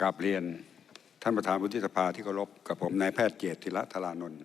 กราบเรียนท่านประธานวุฒิสภาที่เคารพกับผมนายแพทย์เจตธิระธารานนท์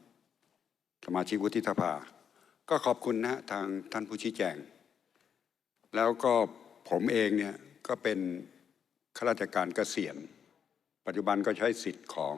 สมาชิกวุฒิสภา ก็ขอบคุณนะทางท่านผู้ชี้แจง แล้วก็ผมเองเนี่ยก็เป็นข้าราชการเกษียณ ปัจจุบันก็ใช้สิทธิ์ของ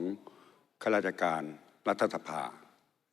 ข้าราชการรัฐสภา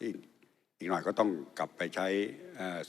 อีกอีกหน่อยก็ต้องกลับไปใช้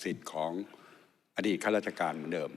สิทธิ์ของอดีตข้าราชการเหมือนเดิม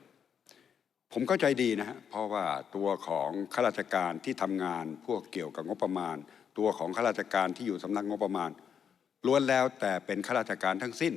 ผมเข้าใจดีนะฮะเพราะว่าตัวของข้าราชการที่ทำงานพวกเกี่ยวกับงบประมาณ ตัวของข้าราชการที่อยู่สำนักงบประมาณล้วนแล้วแต่เป็นข้าราชการทั้งสิ้น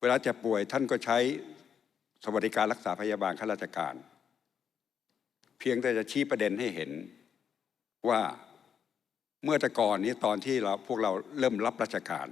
เวลาจะป่วยท่านก็ใช้สวัสดิการรักษาพยาบาลข้าราชการ เพียงแต่จะชี้ประเด็นให้เห็นว่าเมื่อแต่ก่อนนี้ตอนที่เราพวกเราเริ่มรับราชการ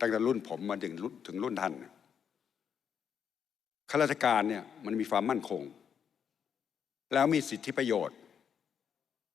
ตั้งแต่รุ่นผมมาถึงรุ่นถึงรุ่นท่าน ข้าราชการเนี่ยมันมีความมั่นคง แล้วมีสิทธิประโยชน์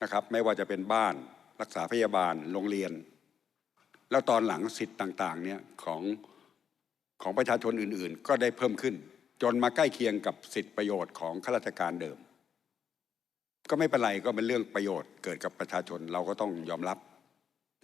นะครับ ไม่ว่าจะเป็นบ้านรักษาพยาบาลโรงเรียน แล้วตอนหลังสิทธิ์ต่างๆเนี่ยของของประชาชนอื่นๆ ก็ได้เพิ่มขึ้น จนมาใกล้เคียงกับสิทธิประโยชน์ของข้าราชการเดิม ก็ไม่เป็นไรก็เป็นเรื่องประโยชน์เกิดกับประชาชนเราก็ต้องยอมรับ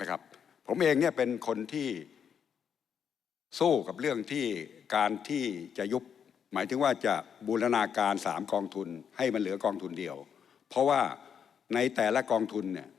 นะครับ ผมเองเนี่ยเป็นคนที่สู้กับเรื่องที่การที่จะยุบ หมายถึงว่าจะบูรณาการสามกองทุนให้มันเหลือกองทุนเดียว เพราะว่าในแต่ละกองทุนเนี่ย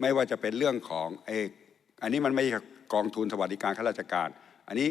ไม่ว่าจะเป็นเรื่องของเอกอันนี้มันไม่ใช่กองทุนสวัสดิการข้าราชการ อันนี้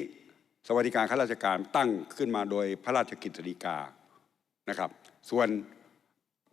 สวัสดิการข้าราชการตั้งขึ้นมาโดยพระราชกิจสีกานะครับ ส่วน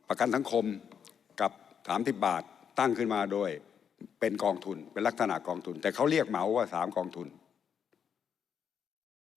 ประกันสังคมกับ 30 บาทตั้งขึ้นมาโดยเป็นกองทุนเป็นลักษณะกองทุน แต่เขาเรียกเหมาว่าสามกองทุน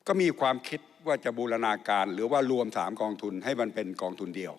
ก็มีความคิด ว่าจะบูรณาการหรือว่ารวมสามกองทุนให้มันเป็นกองทุนเดียว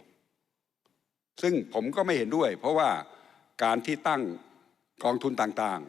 ซึ่งผมก็ไม่เห็นด้วย เพราะว่าการที่ตั้งกองทุนต่าง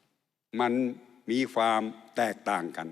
ๆ มันมีความแตกต่างกัน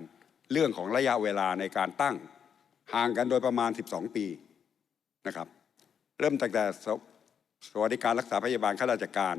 เรื่องของระยะเวลาในการตั้งห่างกันโดยประมาณ 12 ปีนะครับ เริ่มตั้งแต่สวัสดิการรักษาพยาบาลข้าราชการ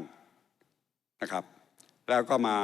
นะครับ แล้วก็มา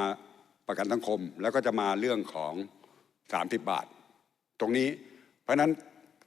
ประกันสังคมแล้วก็จะมาเรื่องของ 30 บาท ตรงนี้ เพราะนั้น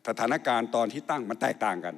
สถานการณ์ตอนที่ตั้งมันแตกต่างกัน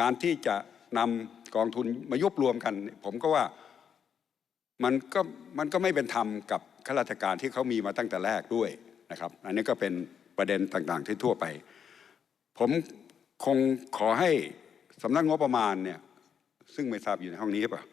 การที่จะนำกองทุนมายุบรวมกัน ผมก็ว่ามันก็มันก็ไม่เป็นธรรมกับข้าราชการที่เขามีมาตั้งแต่แรกด้วยนะครับ อันนี้ก็เป็นประเด็นต่างๆ ที่ทั่วไป ผมคงขอให้สำนักงบประมาณเนี่ยซึ่งไม่ทราบอยู่ในห้องนี้เปล่า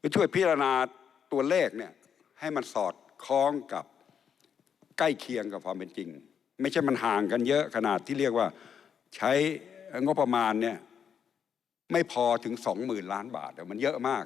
ไปช่วยพิจารณาตัวเลขเนี่ยให้มันสอดคล้องกับใกล้เคียงกับความเป็นจริง ไม่ใช่มันห่างกันเยอะขนาดที่เรียกว่าใช้งบประมาณเนี่ยไม่พอถึงสองหมื่นล้านบาทมันเยอะมาก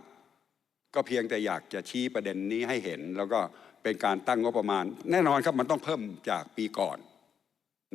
ก็เพียงแต่อยากจะชี้ประเด็นนี้ให้เห็น แล้วก็เป็นการตั้งงบประมาณ แน่นอนครับมันต้องเพิ่มจากปีก่อน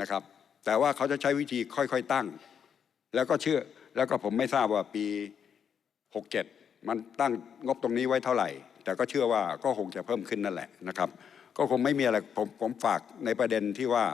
นะครับ แต่ว่าเขาจะใช้วิธีค่อยๆตั้ง แล้วก็เชื่อแล้วก็ผมไม่ทราบว่าปี 67 มันตั้งงบตรงนี้ไว้เท่าไหร่ แต่ก็เชื่อว่าก็คงจะเพิ่มขึ้นนั่นแหละนะครับ ก็คงไม่มีอะไรผมผมฝากในประเด็นที่ว่า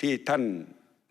ที่ท่าน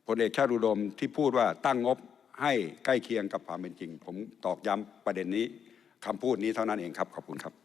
พลเอกชาติอุดมที่พูดว่าตั้งงบให้ใกล้เคียงกับความเป็นจริง ผมตอกย้ำประเด็นนี้คำพูดนี้เท่านั้นเองครับ ขอบคุณครับ